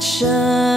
and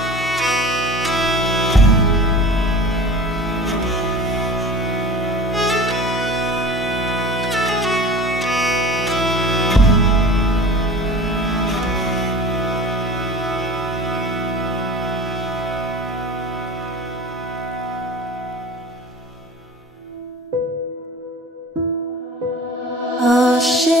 ship,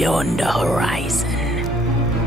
beyond the horizon.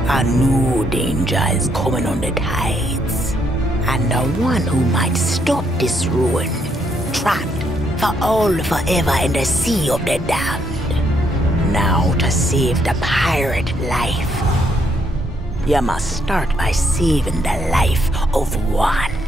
A new danger is coming on the tides, and the one who might stop this ruin, trapped for all forever in the sea of the damned. Now to save the pirate life, you must start by saving the life of one.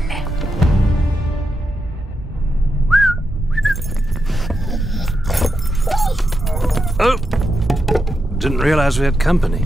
Didn't realize we had company.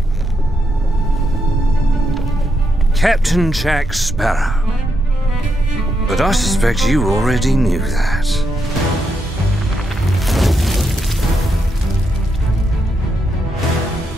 Captain Jack Sparrow. But I suspect you already knew that.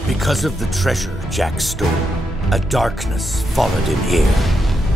Because of the treasure Jack stole, a darkness followed him here.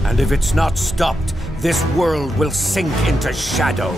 And if it's not stopped, this world will sink into shadow.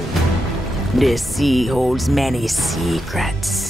This sea holds many secrets.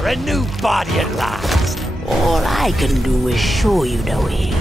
Ah, a new body at last. All I can do is show you the way.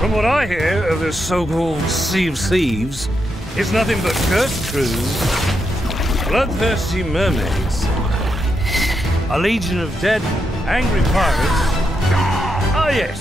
From what I hear of this so-called Sea of Thieves, it's nothing but cursed crews, bloodthirsty mermaids, a legion of dead, angry pirates. Ah, yes.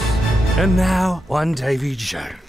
And now, one Davy Jones.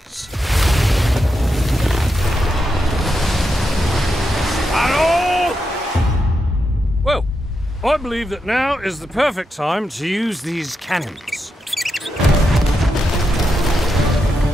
I believe that now is the perfect time to use these cannons.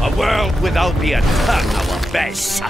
A world without the eternal abyss.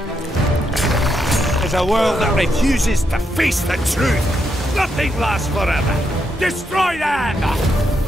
Is a world that refuses to face the truth. Nothing lasts forever. Destroy them!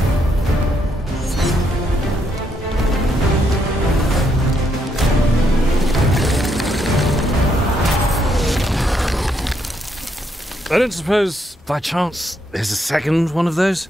I don't suppose, by chance, there's a second one of those?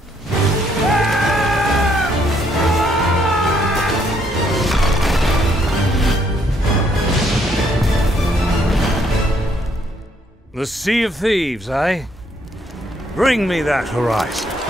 The Sea of Thieves, eh? Bring me that horizon.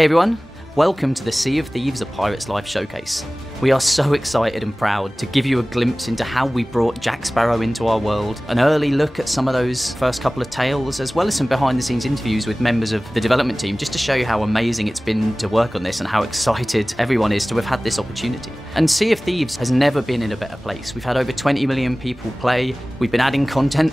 Hey everyone, welcome to the Sea of Thieves A Pirate's Life Showcase. We are so excited and proud to give you a glimpse into how we brought Jack Sparrow into our world, an early look at some of those first couple of tales, as well as some behind the scenes interviews with members of the development team, just to show you how amazing it's been to work on this and how excited everyone is to have had this opportunity. And Sea of Thieves has never been in a better place. We've had over 20 million people play, we've been adding content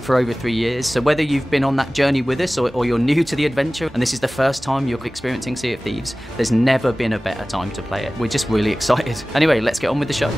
for over three years, so whether you've been on that journey with us or, or you're new to the adventure and this is the first time you're experiencing Sea of Thieves, there's never been a better time to play it. We're just really excited. Anyway, let's get on with the show.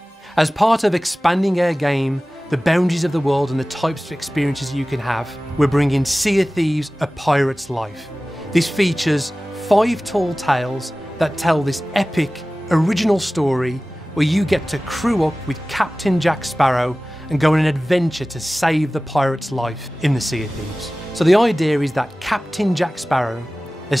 As part of expanding our game, the boundaries of the world and the types of experiences you can have, we're bringing Sea of Thieves A Pirate's Life. This features five tall tales that tell this epic, original story where you get to crew up with Captain Jack Sparrow and go on an adventure to save the pirate's life in the Sea of Thieves. So the idea is that Captain Jack Sparrow has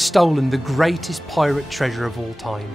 stolen the greatest pirate treasure of all time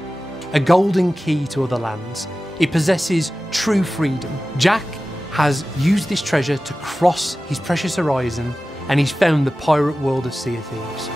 a golden key to other lands. It possesses true freedom. Jack has used this treasure to cross his precious horizon and he's found the pirate world of Sea of Thieves.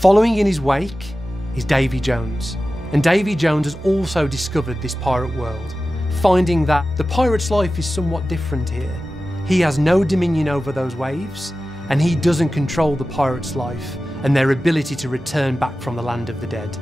Following in his wake is Davy Jones. And Davy Jones has also discovered this pirate world, finding that the pirate's life is somewhat different here. He has no dominion over those waves, and he doesn't control the pirate's life and their ability to return back from the land of the dead.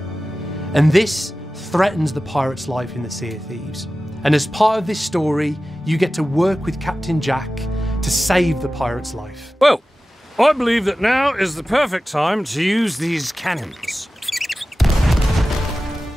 And this threatens the pirate's life in the Sea of Thieves. And as part of this story, you get to work with Captain Jack to save the pirate's life. Well, I believe that now is the perfect time to use these cannons.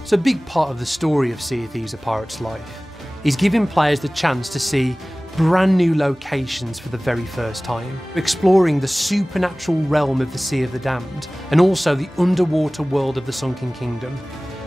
So, a big part of the story of Sea of Thieves A Pirate's Life is giving players the chance to see brand new locations for the very first time, exploring the supernatural realm of the Sea of the Damned and also the underwater world of the Sunken Kingdom.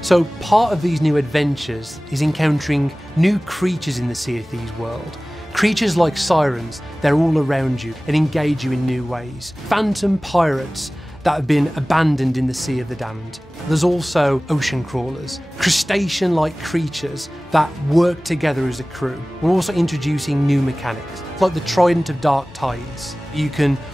So, part of these new adventures is encountering new creatures in the Sea of Thieves world. Creatures like sirens, they're all around you and engage you in new ways. Phantom pirates that have been abandoned in the Sea of the Damned. There's also ocean crawlers, crustacean like creatures that work together as a crew. We're also introducing new mechanics, like the Trident of Dark Tides. You can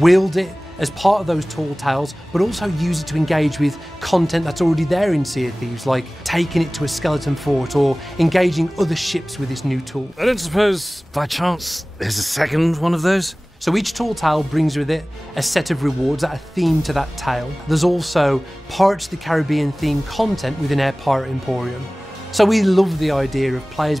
wield it as part of those tall tales, but also use it to engage with content that's already there in Sea of Thieves, like taking it to a skeleton fort or engaging other ships with this new tool. I don't suppose, by chance, there's a second one of those? So each tall tale brings with it a set of rewards that are themed to that tale. There's also Pirates of the Caribbean themed content within our Pirate Emporium. So we love the idea of players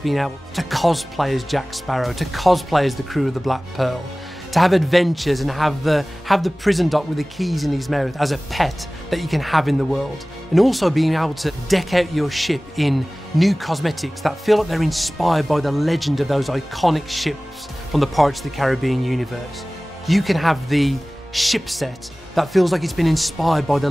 being able to cosplay as Jack Sparrow, to cosplay as the crew of the Black Pearl, to have adventures and have the have the prison dock with the keys in his mouth as a pet that you can have in the world. And also being able to deck out your ship in new cosmetics that feel like they're inspired by the legend of those iconic ships from the Pirates of the Caribbean universe. You can have the ship set that feels like it's been inspired by the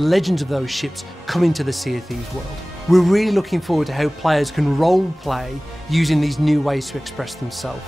legends of those ships coming to the Sea of Thieves world. We're really looking forward to how players can role play using these new ways to express themselves.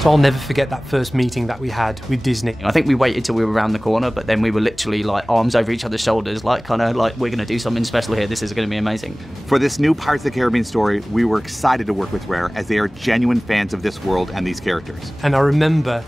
So I'll never forget that first meeting that we had with Disney. I think we waited till we were around the corner, but then we were literally like arms over each other's shoulders, like kind of like we're going to do something special here. This is going to be amazing. For this new Pirates of the Caribbean story, we were excited to work with Rare as they are genuine fans of this world and these characters. And I remember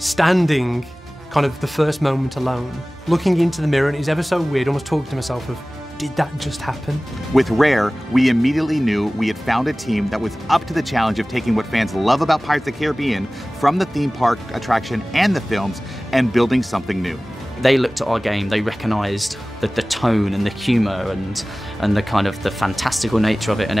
standing kind of the first moment alone, looking into the mirror, and it was ever so weird, almost talking to myself of, did that just happen? With Rare, we immediately knew we had found a team that was up to the challenge of taking what fans love about Pirates of the Caribbean from the theme park attraction and the films and building something new. They looked at our game, they recognised the, the tone and the humour and and the kind of the fantastical nature of it and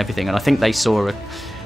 everything. And I think they saw a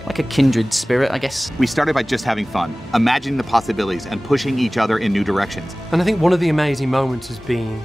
like a kindred spirit, I guess. We started by just having fun, imagining the possibilities and pushing each other in new directions. And I think one of the amazing moments has been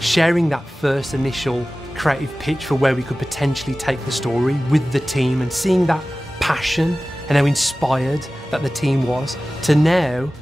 sharing that first initial creative pitch for where we could potentially take the story with the team and seeing that passion and how inspired that the team was to now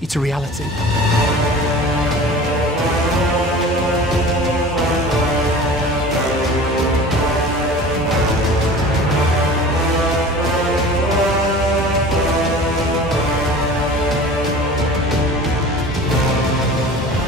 it's a reality.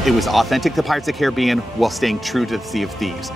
It was authentic to Pirates of the Caribbean while staying true to the Sea of Thieves.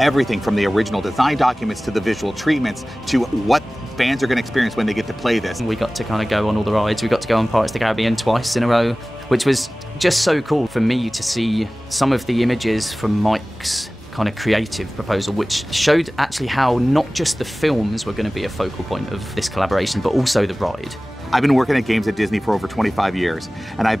Everything from the original design documents to the visual treatments to what fans are going to experience when they get to play this. We got to kind of go on all the rides. We got to go on Pirates of the Caribbean twice in a row, which was just so cool for me to see some of the images from Mike's kind of creative proposal, which showed actually how not just the films were going to be a focal point of this collaboration, but also the ride. I've been working at games at Disney for over 25 years, and I've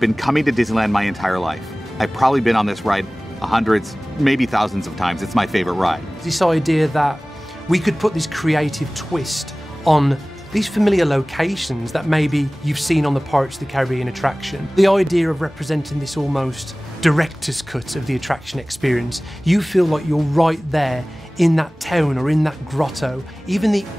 been coming to Disneyland my entire life. I've probably been on this ride hundreds, maybe thousands of times. It's my favorite ride. This idea that we could put this creative twist on these familiar locations that maybe you've seen on the Pirates of the Caribbean attraction. The idea of representing this almost director's cut of the attraction experience. You feel like you're right there in that town or in that grotto. Even the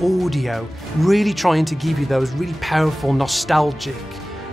audio really trying to give you those really powerful, nostalgic,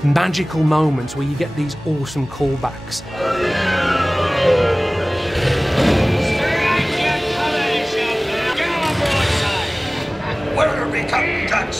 magical moments where you get these awesome callbacks.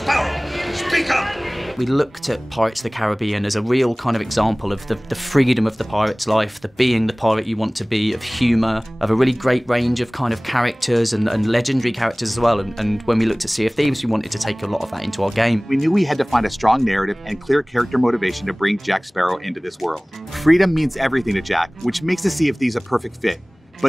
Sparrow? Speak up! We looked at Pirates of the Caribbean as a real kind of example of the, the freedom of the pirate's life, the being the pirate you want to be, of humour, of a really great range of kind of characters and, and legendary characters as well. And, and when we looked at Sea of Thieves, we wanted to take a lot of that into our game. We knew we had to find a strong narrative and clear character motivation to bring Jack Sparrow into this world. Freedom means everything to Jack, which makes the Sea of Thieves a perfect fit. But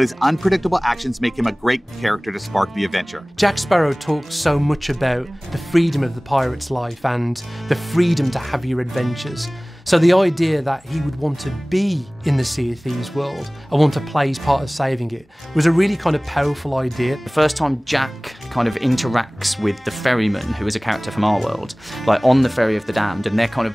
his unpredictable actions make him a great character to spark the adventure. Jack Sparrow talks so much about the freedom of the pirate's life and the freedom to have your adventures. So the idea that he would want to be in the Sea of Thieves world and want to play his part of saving it was a really kind of powerful idea. The first time Jack kind of interacts with the ferryman, who is a character from our world, like on the ferry of the damned, and they're kind of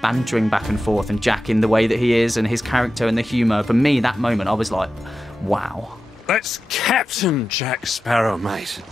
bantering back and forth, and Jack in the way that he is, and his character and the humour. For me, that moment, I was like, wow. That's Captain Jack Sparrow, mate.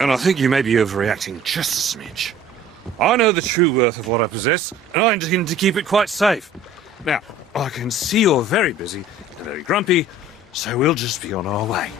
And I think you may be overreacting just a smidge. I know the true worth of what I possess, and I intend to keep it quite safe. Now, I can see you're very busy and very grumpy, so we'll just be on our way.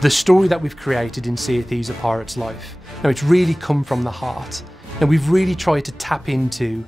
The story that we've created in Sea of Thieves A Pirate's Life, now it's really come from the heart. And we've really tried to tap into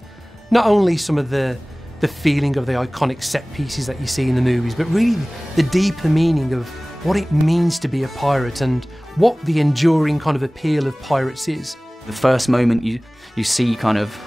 not only some of the the feeling of the iconic set pieces that you see in the movies, but really the deeper meaning of what it means to be a pirate and what the enduring kind of appeal of pirates is. The first moment you, you see kind of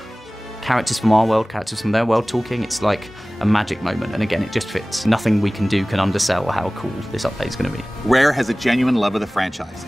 characters from our world, characters from their world talking, it's like a magic moment. And again, it just fits. Nothing we can do can undersell how cool this update is going to be. Rare has a genuine love of the franchise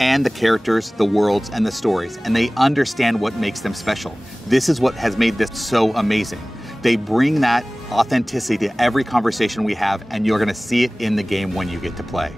and the characters, the worlds, and the stories, and they understand what makes them special. This is what has made this so amazing. They bring that authenticity to every conversation we have, and you're going to see it in the game when you get to play.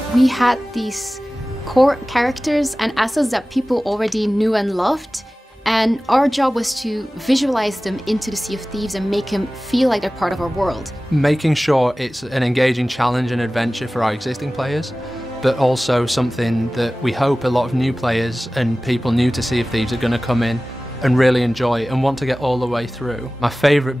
We had these core characters and assets that people already knew and loved. And our job was to visualize them into the Sea of Thieves and make them feel like they're part of our world. Making sure it's an engaging challenge and adventure for our existing players, but also something that we hope a lot of new players and people new to Sea of Thieves are going to come in and really enjoy and want to get all the way through. My favourite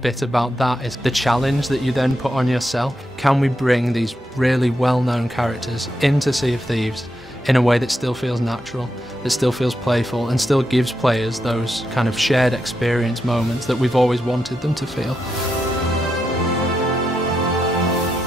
bit about that is the challenge that you then put on yourself. Can we bring these really well-known characters into Sea of Thieves in a way that still feels natural, that still feels playful and still gives players those kind of shared experience moments that we've always wanted them to feel.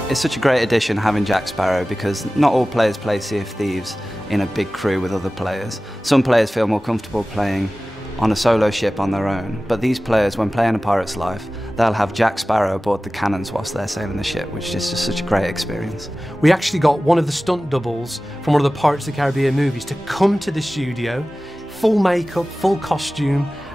It's such a great addition having Jack Sparrow because not all players play Sea of Thieves in a big crew with other players. Some players feel more comfortable playing on a solo ship on their own, but these players, when playing a pirate's life, they'll have Jack Sparrow aboard the cannons whilst they're sailing the ship, which is just such a great experience. We actually got one of the stunt doubles from one of the Pirates of the Caribbean movies to come to the studio, full makeup, full costume,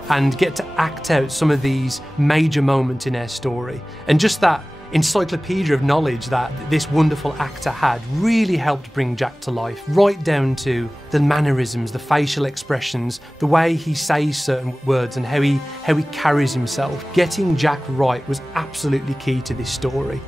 and get to act out some of these major moments in their story. And just that encyclopedia of knowledge that this wonderful actor had really helped bring Jack to life, right down to the mannerisms, the facial expressions, the way he says certain words and how he how he carries himself. Getting Jack right was absolutely key to this story.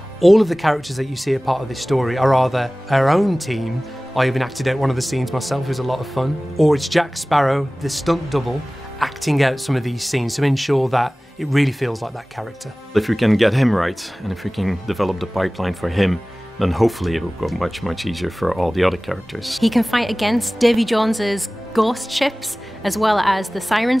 All of the characters that you see a part of this story are either our own team, I even acted out one of the scenes myself, it was a lot of fun, or it's Jack Sparrow, the stunt double, acting out some of these scenes to ensure that it really feels like that character. If we can get him right, and if we can develop the pipeline for him, then hopefully it will go much, much easier for all the other characters. He can fight against Davy Jones's ghost ships as well as the siren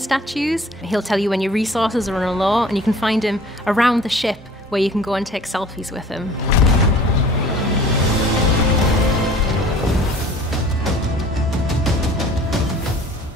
statues. He'll tell you when your resources are running low, and you can find him around the ship where you can go and take selfies with him.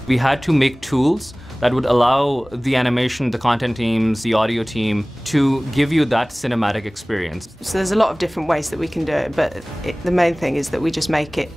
We had to make tools that would allow the animation, the content teams, the audio team to give you that cinematic experience. So there's a lot of different ways that we can do it, but it, the main thing is that we just make it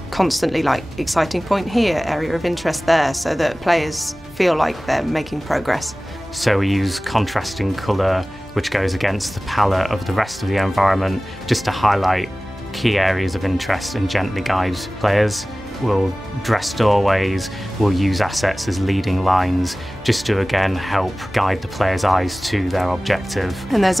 constantly like exciting point here, area of interest there, so that players feel like they're making progress. So we use contrasting colour which goes against the palette of the rest of the environment just to highlight key areas of interest and gently guide players. We'll dress doorways, we'll use assets as leading lines just to again help guide the player's eyes to their objective. And there's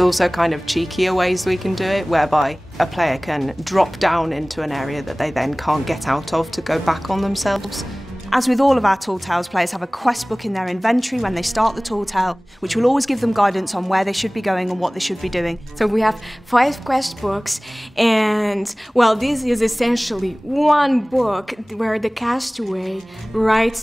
also kind of cheekier ways we can do it whereby a player can drop down into an area that they then can't get out of to go back on themselves. As with all of our Tall Tales, players have a quest book in their inventory when they start the Tall Tale, which will always give them guidance on where they should be going and what they should be doing. So we have five quest books, and well, this is essentially one book where the castaway writes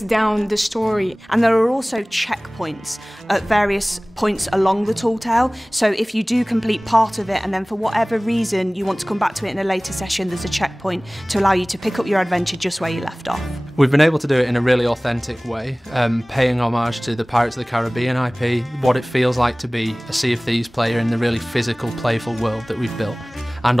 down the story. And there are also checkpoints at various points along the Tall Tale. So if you do complete part of it, and then for whatever reason you want to come back to it in a later session, there's a checkpoint to allow you to pick up your adventure just where you left off. We've been able to do it in a really authentic way, um, paying homage to the Pirates of the Caribbean IP, what it feels like to be a Sea of Thieves player in the really physical, playful world that we've built, and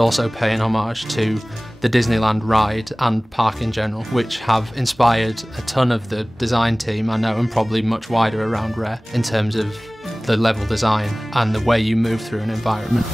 also paying homage to the Disneyland ride and park in general, which have inspired a ton of the design team, I know, and probably much wider around Rare in terms of the level design and the way you move through an environment.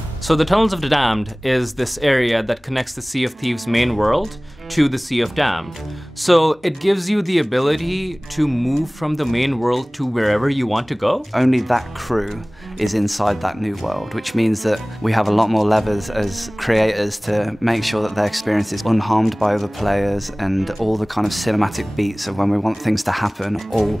So the Tunnels of the Damned is this area that connects the Sea of Thieves main world to the Sea of Damned. So it gives you the ability to move from the main world to wherever you want to go. Only that crew is inside that new world, which means that we have a lot more levers as creators to make sure that their experience is unharmed by other players and all the kind of cinematic beats of when we want things to happen all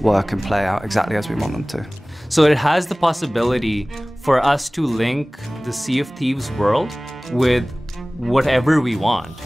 work and play out exactly as we want them to. So it has the possibility for us to link the Sea of Thieves world with whatever we want.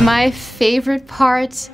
My favorite part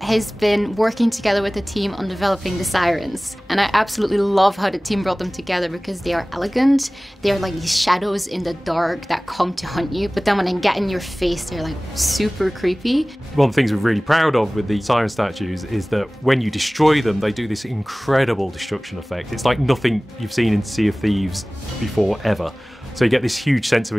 has been working together with the team on developing the sirens. And I absolutely love how the team brought them together because they are elegant. They're like these shadows in the dark that come to hunt you, but then when they get in your face, they're like super creepy. One of the things we're really proud of with the siren statues is that when you destroy them, they do this incredible destruction effect. It's like nothing you've seen in Sea of Thieves before ever. So you get this huge sense of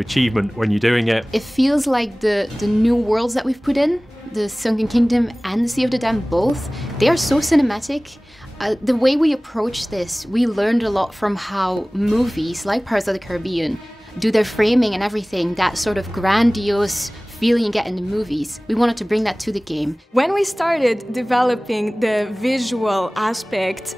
achievement when you're doing it. It feels like the, the new worlds that we've put in, the Sunken Kingdom and the Sea of the Damned both, they are so cinematic. Uh, the way we approach this, we learned a lot from how movies like Pirates of the Caribbean do their framing and everything, that sort of grandiose feeling you get in the movies. We wanted to bring that to the game. When we started developing the visual aspect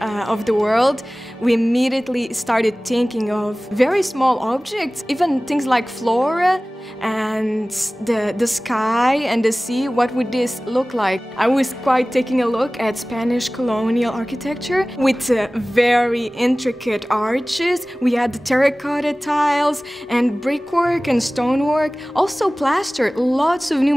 uh, of the world, we immediately started thinking of very small objects, even things like flora and the, the sky and the sea, what would this look like? I was quite taking a look at Spanish colonial architecture with uh, very intricate arches. We had the terracotta tiles and brickwork and stonework, also plaster, lots of new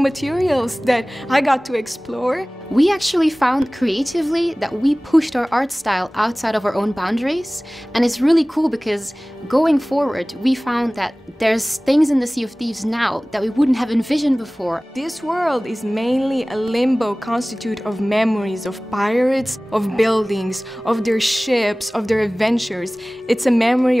materials that I got to explore. We actually found creatively that we pushed our art style outside of our own boundaries. And it's really cool because going forward, we found that there's things in the Sea of Thieves now that we wouldn't have envisioned before. This world is mainly a limbo constitute of memories of pirates, of buildings, of their ships, of their adventures. It's a memory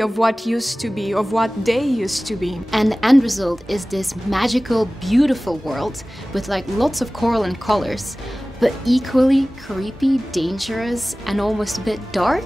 of what used to be, of what they used to be. And the end result is this magical, beautiful world with like lots of coral and colors but equally creepy, dangerous, and almost a bit dark.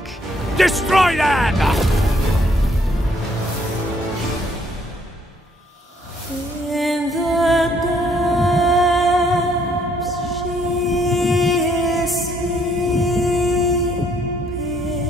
Destroy that! In the depths she is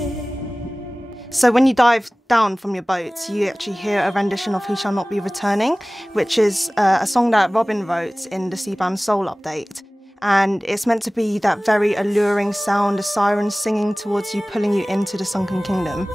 sleeping. So when you dive down from your boats, you actually hear a rendition of Who Shall Not Be Returning, which is uh, a song that Robin wrote in the Seabound Soul update. And it's meant to be that very alluring sound, a siren singing towards you, pulling you into the sunken kingdom.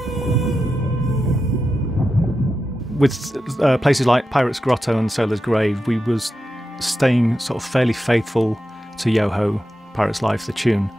with uh, places like Pirates Grotto and Sailor's Grave, we was staying sort of fairly faithful to Yoho, Pirate's Life, the tune.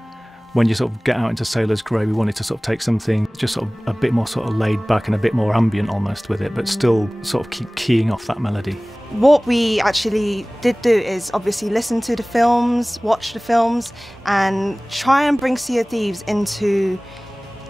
When you sort of get out into Sailor's Grave, we wanted to sort of take something just sort of a bit more sort of laid back and a bit more ambient almost with it, but still sort of keep keying off that melody. What we actually did do is obviously listen to the films, watch the films, and try and bring Sea of Thieves into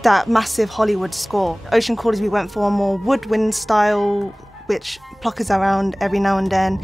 that massive Hollywood score. Ocean Crawlers, we went for a more woodwind style, which pluckers around every now and then.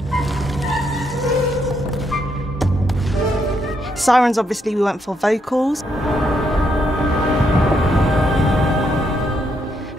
Sirens, obviously, we went for vocals.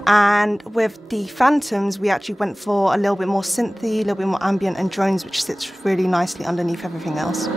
And with the Phantoms, we actually went for a little bit more synthy, a little bit more ambient, and drones, which sits really nicely underneath everything else.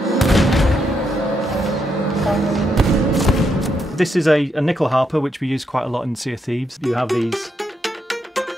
This is a, a nyckelharpa which we use quite a lot in Sea of Thieves. You have these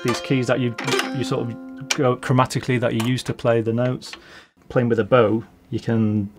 these keys that you you sort of go chromatically that you use to play the notes. Playing with a bow, you can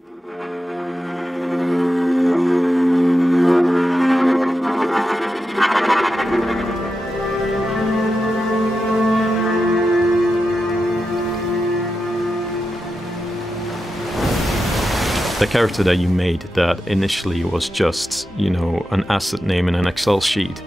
The character that you made that initially was just, you know, an asset name in an Excel sheet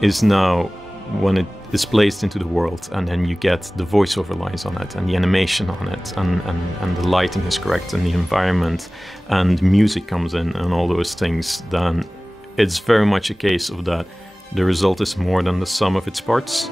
is now when it is placed into the world and then you get the voiceover lines on it and the animation on it and, and, and the lighting is correct and the environment and music comes in and all those things, then it's very much a case of that the result is more than the sum of its parts.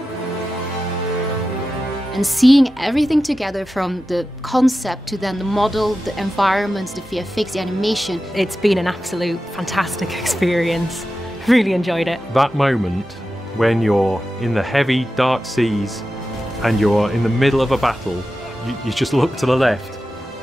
And seeing everything together from the concept to then the model, the environments, the VFX, the animation. It's been an absolute fantastic experience. Really enjoyed it. That moment when you're in the heavy, dark seas and you're in the middle of a battle, you, you just look to the left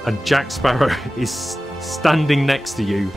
and Jack Sparrow is standing next to you,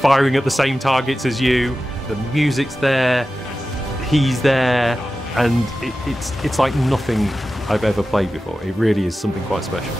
firing at the same targets as you. The music's there, he's there, and it, it's it's like nothing I've ever played before. It really is something quite special.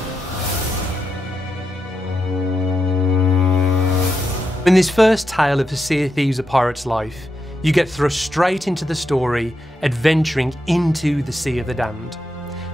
In this first tale of the Sea of Thieves A Pirate's Life, you get thrust straight into the story, adventuring into the Sea of the Damned.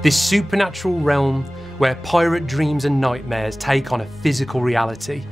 This supernatural realm where pirate dreams and nightmares take on a physical reality.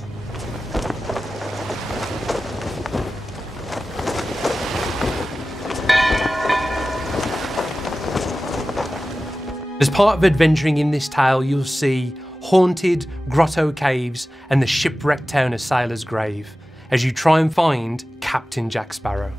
As part of adventuring in this tale, you'll see haunted grotto caves and the shipwrecked town of Sailor's Grave as you try and find Captain Jack Sparrow.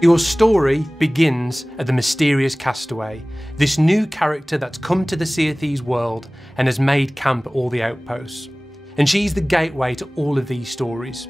Your story begins at the mysterious castaway, this new character that's come to the Sea of Thieves world and has made camp at all the outposts. And she's the gateway to all of these stories.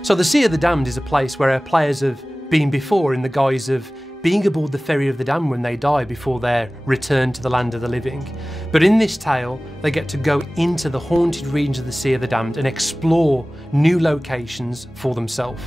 So the Sea of the Damned is a place where our players have been before in the guise of being aboard the Ferry of the Damned when they die before their return to the land of the living. But in this tale, they get to go into the haunted regions of the Sea of the Damned and explore new locations for themselves.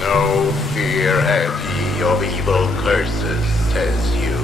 No fear have ye of evil curses, says you.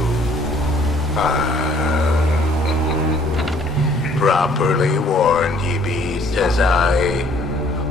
Ah. Properly warned ye be, says I.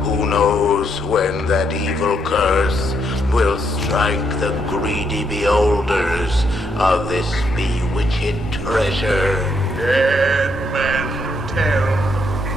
Who knows when that evil curse will strike the greedy beholders of this bewitched treasure? Dead men tell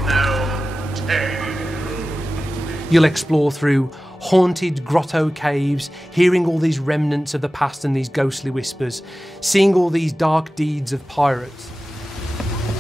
no tale. You'll explore through haunted grotto caves, hearing all these remnants of the past and these ghostly whispers, seeing all these dark deeds of pirates.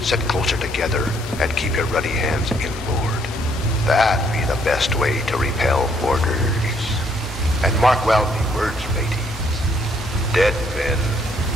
Sit closer together and keep your ruddy hands inboard. That be the best way to repel boarders. And mark well me words, mateys. Dead men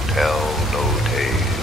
tell no tales.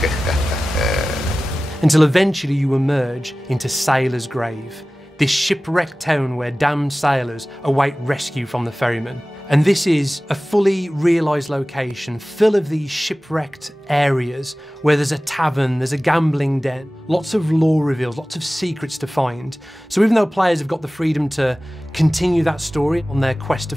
until eventually you emerge into Sailor's Grave, this shipwrecked town where damned sailors await rescue from the ferryman. And this is a fully realised location full of these shipwrecked areas where there's a tavern, there's a gambling den, lots of lore reveals, lots of secrets to find. So even though players have got the freedom to continue that story on their quest to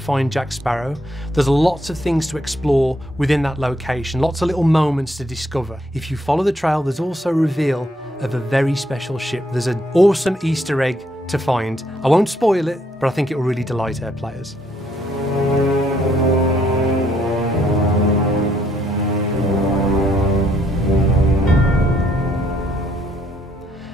find Jack Sparrow, there's lots of things to explore within that location, lots of little moments to discover. If you follow the trail, there's also a reveal of a very special ship. There's an awesome Easter egg to find. I won't spoil it, but I think it will really delight our players.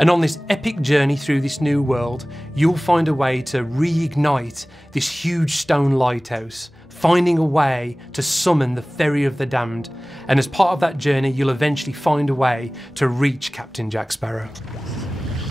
And on this epic journey through this new world, you'll find a way to reignite this huge stone lighthouse, finding a way to summon the Ferry of the Damned. And as part of that journey, you'll eventually find a way to reach Captain Jack Sparrow.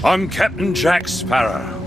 I'm Captain Jack Sparrow.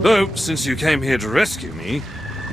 Though, since you came here to rescue me,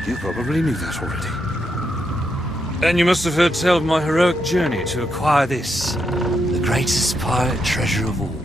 you probably knew that already. And you must have heard tell of my heroic journey to acquire this, the greatest pirate treasure of all.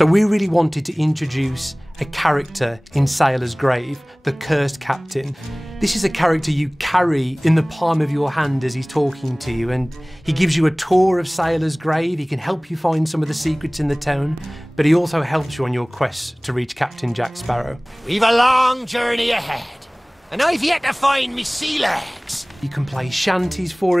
So we really wanted to introduce a character in Sailor's Grave, the Cursed Captain. This is a character you carry in the palm of your hand as he's talking to you, and he gives you a tour of Sailor's Grave. He can help you find some of the secrets in the town, but he also helps you on your quest to reach Captain Jack Sparrow. We've a long journey ahead, and I've yet to find me sea legs. You can play shanties for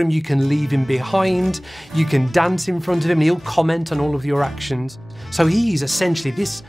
him, you can leave him behind, you can dance in front of him, and he'll comment on all of your actions. So he's essentially this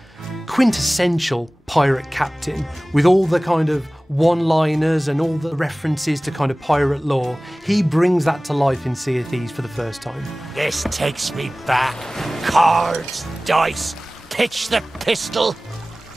quintessential pirate captain with all the kind of one-liners and all the references to kind of pirate lore. He brings that to life in Sea of Thieves for the first time. This takes me back. Cards, dice, pitch the pistol.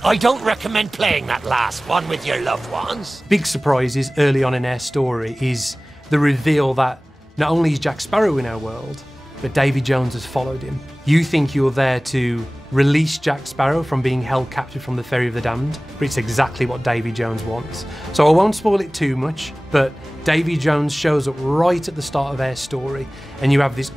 I don't recommend playing that last one with your loved ones. Big surprises early on in our story is the reveal that not only is Jack Sparrow in our world, but Davy Jones has followed him. You think you're there to release Jack Sparrow from being held captive from the Ferry of the Damned, but it's exactly what Davy Jones wants. So I won't spoil it too much, but Davy Jones shows up right at the start of our story, and you have this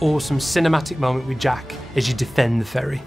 awesome cinematic moment with Jack as you defend the ferry.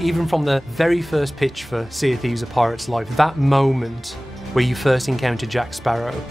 even from the very first pitch for Sea of Thieves A Pirate's Life, that moment where you first encounter Jack Sparrow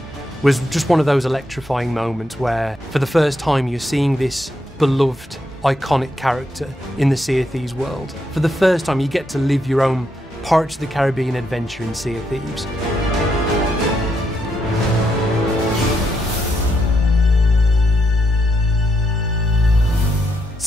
was just one of those electrifying moments where, for the first time, you're seeing this beloved iconic character in the Sea of Thieves world. For the first time, you get to live your own Pirates of the Caribbean adventure in Sea of Thieves.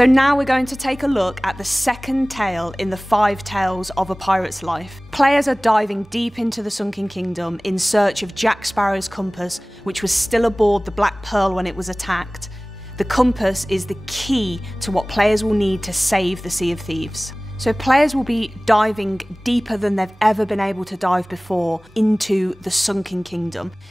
So now we're going to take a look at the second tale in the five tales of a pirate's life. Players are diving deep into the Sunken Kingdom in search of Jack Sparrow's compass, which was still aboard the Black Pearl when it was attacked. The compass is the key to what players will need to save the Sea of Thieves. So players will be diving deeper than they've ever been able to dive before into the Sunken Kingdom,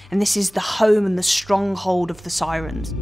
and this is the home and the stronghold of the Sirens.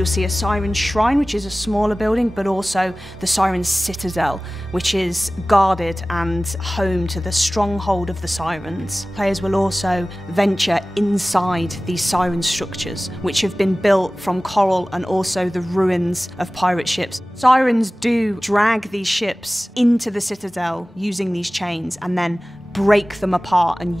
You'll see a Siren Shrine, which is a smaller building, but also the Siren Citadel, which is guarded and home to the stronghold of the Sirens. Players will also venture inside these Siren structures, which have been built from coral and also the ruins of pirate ships. Sirens do drag these ships into the Citadel using these chains and then break them apart and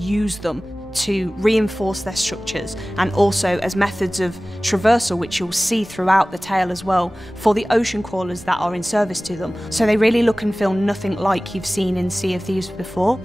use them to reinforce their structures and also as methods of traversal, which you'll see throughout the tale as well, for the ocean crawlers that are in service to them. So they really look and feel nothing like you've seen in Sea of Thieves before.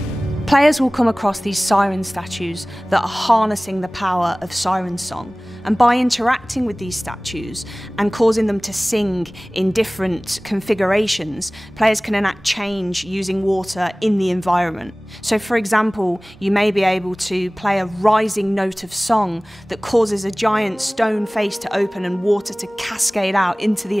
Players will come across these siren statues that are harnessing the power of siren song, and by interacting with these statues and causing them to sing in different configurations, players can enact change using water in the environment. So, for example, you may be able to play a rising note of song that causes a giant stone face to open and water to cascade out into the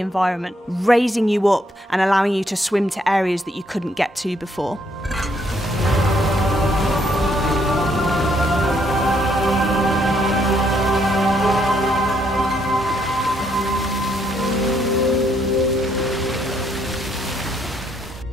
environment, raising you up and allowing you to swim to areas that you couldn't get to before.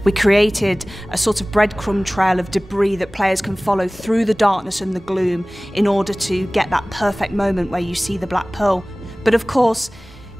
We created a sort of breadcrumb trail of debris that players can follow through the darkness and the gloom in order to get that perfect moment where you see the Black Pearl. But of course,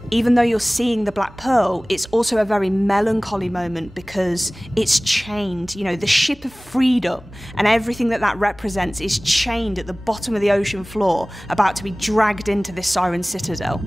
even though you're seeing the Black Pearl, it's also a very melancholy moment because it's chained. You know, the ship of freedom and everything that that represents is chained at the bottom of the ocean floor, about to be dragged into this Siren Citadel.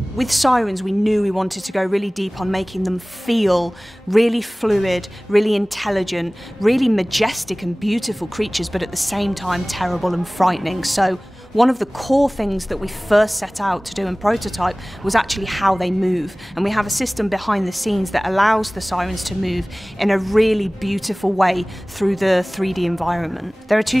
With Sirens, we knew we wanted to go really deep on making them feel really fluid, really intelligent, really majestic and beautiful creatures, but at the same time terrible and frightening. So one of the core things that we first set out to do in prototype was actually how they move. And we have a system behind the scenes that allows the sirens to move in a really beautiful way through the 3D environment. There are two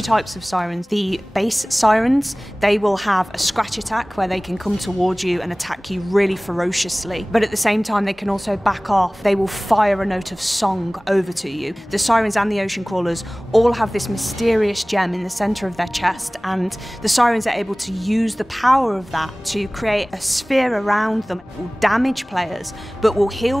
types of sirens. The base sirens, they will have a scratch attack where they can come towards you and attack you really ferociously. But at the same time, they can also back off. They will fire a note of song over to you. The sirens and the ocean crawlers all have this mysterious gem in the center of their chest, and the sirens are able to use the power of that to create a sphere around them. It will damage players, but will heal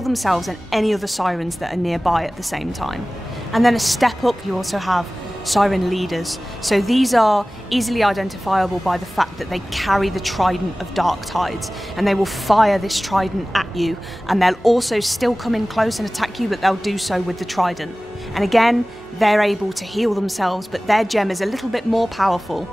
themselves and any other sirens that are nearby at the same time. And then a step up, you also have siren leaders. So these are easily identifiable by the fact that they carry the trident of dark tides and they will fire this trident at you and they'll also still come in close and attack you but they'll do so with the trident. And again, they're able to heal themselves but their gem is a little bit more powerful.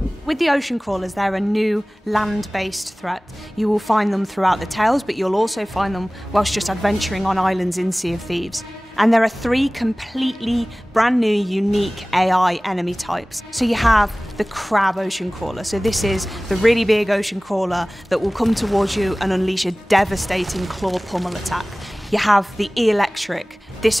With the ocean crawlers, they're a new land based threat. You will find them throughout the tales, but you'll also find them whilst just adventuring on islands in Sea of Thieves. And there are three completely brand new, unique AI enemy types. So you have the crab ocean crawler. So this is the really big ocean crawler that will come towards you and unleash a devastating claw pummel attack. You have the electric. This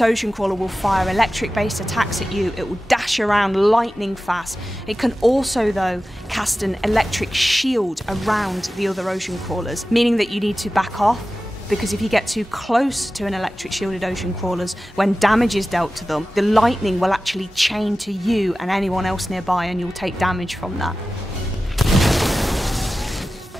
ocean crawler will fire electric based attacks at you. It will dash around lightning fast. It can also, though, cast an electric shield around the other ocean crawlers, meaning that you need to back off because if you get too close to an electric shielded ocean crawlers, when damage is dealt to them, the lightning will actually chain to you and anyone else nearby, and you'll take damage from that.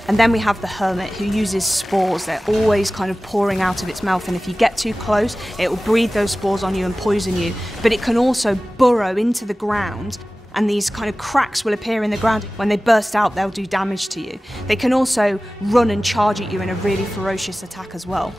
And then we have the hermit who uses spores. They're always kind of pouring out of its mouth, and if you get too close, it will breathe those spores on you and poison you. But it can also burrow into the ground and these kind of cracks will appear in the ground. When they burst out, they'll do damage to you. They can also run and charge at you in a really ferocious attack as well.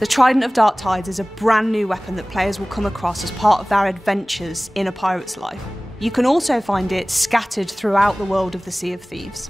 The Trident of Dark Tides is a brand new weapon that players will come across as part of their adventures in a pirate's life. You can also find it scattered throughout the world of the Sea of Thieves.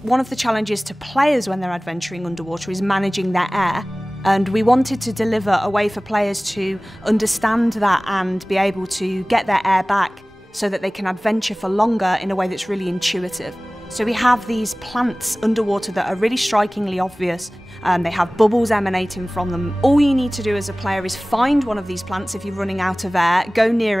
One of the challenges to players when they're adventuring underwater is managing their air. And we wanted to deliver a way for players to understand that and be able to get their air back so that they can adventure for longer in a way that's really intuitive. So we have these plants underwater that are really strikingly obvious. Um, they have bubbles emanating from them. All you need to do as a player is find one of these plants if you're running out of air, go near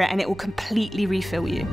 it, and it will completely refill you.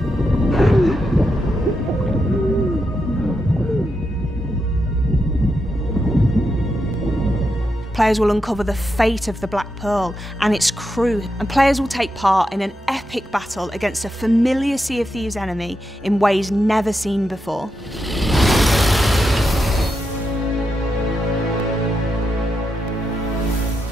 Players will uncover the fate of the Black Pearl and its crew, and players will take part in an epic battle against a familiar Sea of Thieves enemy in ways never seen before.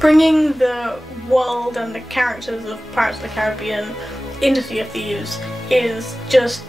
Bringing the world and the characters of Pirates of the Caribbean into Sea of Thieves is just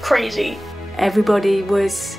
crazy. Everybody was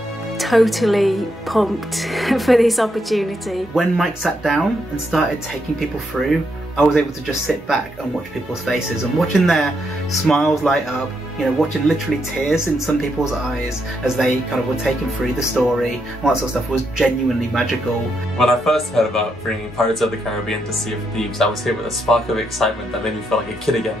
totally pumped for this opportunity. When Mike sat down and started taking people through, I was able to just sit back and watch people's faces and watching their smiles light up, you know, watching literally tears in some people's eyes as they kind of were taken through the story, all that sort of stuff was genuinely magical. When I first heard about bringing Pirates of the Caribbean to Sea of Thieves, I was hit with a spark of excitement that made me feel like a kid again.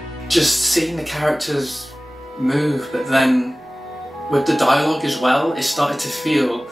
Just seeing the characters move, but then with the dialogue as well, it started to feel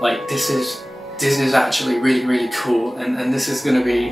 like this is this is actually really really cool, and and this is gonna be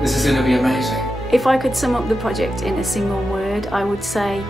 this is gonna be amazing. If I could sum up the project in a single word, I would say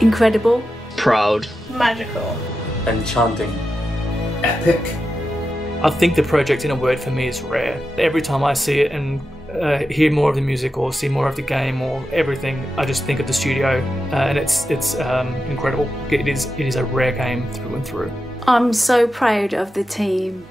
incredible, proud, magical, enchanting, epic. I think the project in a word for me is rare. Every time I see it and uh, hear more of the music or see more of the game or everything, I just think of the studio, uh, and it's it's um, incredible. It is it is a rare game through and through. I'm so proud of the team.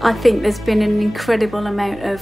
I think there's been an incredible amount of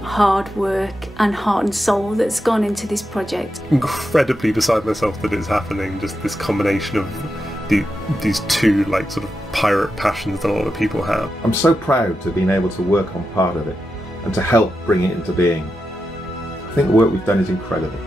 hard work and heart and soul that's gone into this project. Incredibly beside myself that it's happening. Just this combination of the, these two like sort of pirate passions that a lot of people have. I'm so proud to have been able to work on part of it and to help bring it into being. I think the work we've done is incredible.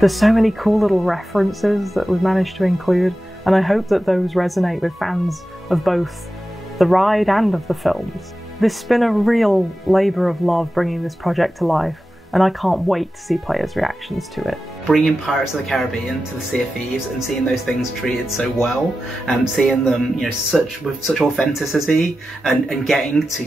There's so many cool little references that we've managed to include, and I hope that those resonate with fans of both the ride and of the films. This has been a real labour of love bringing this project to life, and I can't wait to see players' reactions to it. Bringing Pirates of the Caribbean to the Sea of Thieves and seeing those things treated so well, and um, seeing them, you know, such with such authenticity, and, and getting to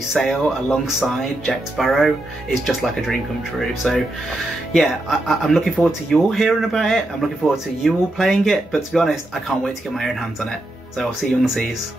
sail alongside Jack Sparrow is just like a dream come true. So, yeah, I, I'm looking forward to you all hearing about it. I'm looking forward to you all playing it. But to be honest, I can't wait to get my own hands on it. So I'll see you on the seas.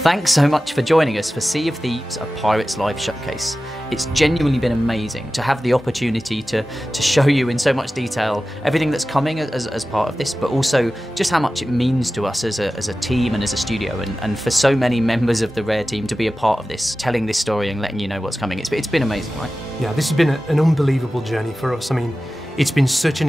Thanks so much for joining us for Sea of Thieves, a Pirate's Life showcase. It's genuinely been amazing to have the opportunity to, to show you in so much detail everything that's coming as, as part of this, but also just how much it means to us as a, as a team and as a studio, and, and for so many members of the Rare team to be a part of this, telling this story and letting you know what's coming. It's, it's been amazing, right? Yeah, this has been a, an unbelievable journey for us. I mean, it's been such an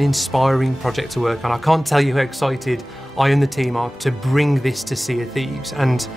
inspiring project to work on. I can't tell you how excited I and the team are to bring this to Sea of Thieves. And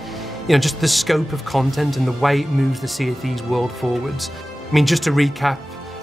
you know, just the scope of content and the way it moves the Sea of Thieves world forwards. I mean, just to recap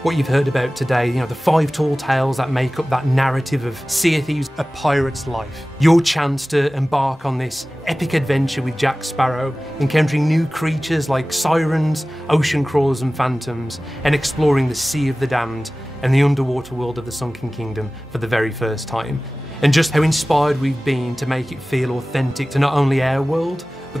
what you've heard about today, you know, the five tall tales that make up that narrative of Sea of Thieves, a pirate's life. Your chance to embark on this epic adventure with Jack Sparrow, encountering new creatures like sirens, ocean crawlers and phantoms, and exploring the Sea of the Damned and the underwater world of the Sunken Kingdom for the very first time, and just how inspired we've been to make it feel authentic to not only our world, but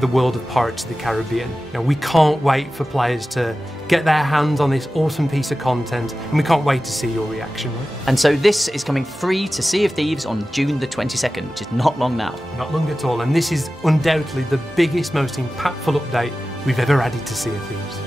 the world of Pirates of the Caribbean. Now, we can't wait for players to get their hands on this awesome piece of content, and we can't wait to see your reaction. Right? And so this is coming free to Sea of Thieves on June the 22nd, which is not long now. Not long at all, and this is undoubtedly the biggest, most impactful update we've ever added to Sea of Thieves.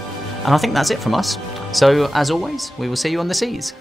And I think that's it from us. So, as always, we will see you on the seas.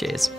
Cheers.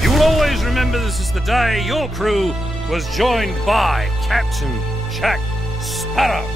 You will always remember this is the day your crew was joined by Captain Jack Sparrow.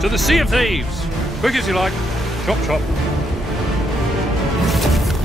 To the Sea of Thieves. Quick as you like. Chop chop.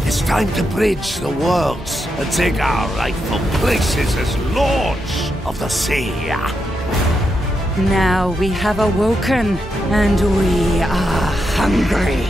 It's time to bridge the worlds and take our rightful places as lords of the sea. Now we have awoken, and we are hungry.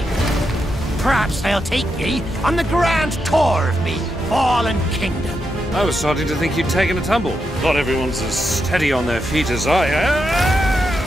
Perhaps I'll take ye on the grand tour of me fallen kingdom. I was starting to think you'd taken a tumble. Not everyone's as steady on their feet as I am.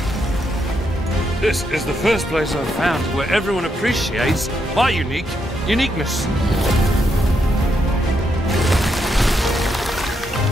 This is the first place I've found where everyone appreciates my unique uniqueness.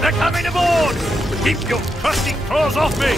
They're coming aboard! Keep your crusty claws off me!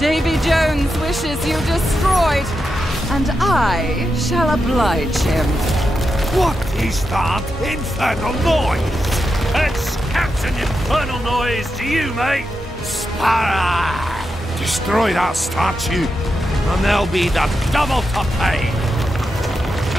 Davy Jones wishes you destroyed, and I shall oblige him. What is that infernal noise? That's Captain Infernal Noise to you, mate! Sparrow! Destroy that statue, and there'll be the double to pay!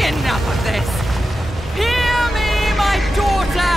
Enough of this! Hear me, my daughter!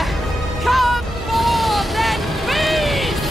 Come more than beast!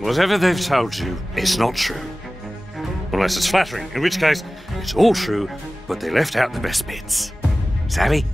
Whatever they've told you, it's not true. Unless it's flattering, in which case, it's all true, but they left out the best bits. Savvy?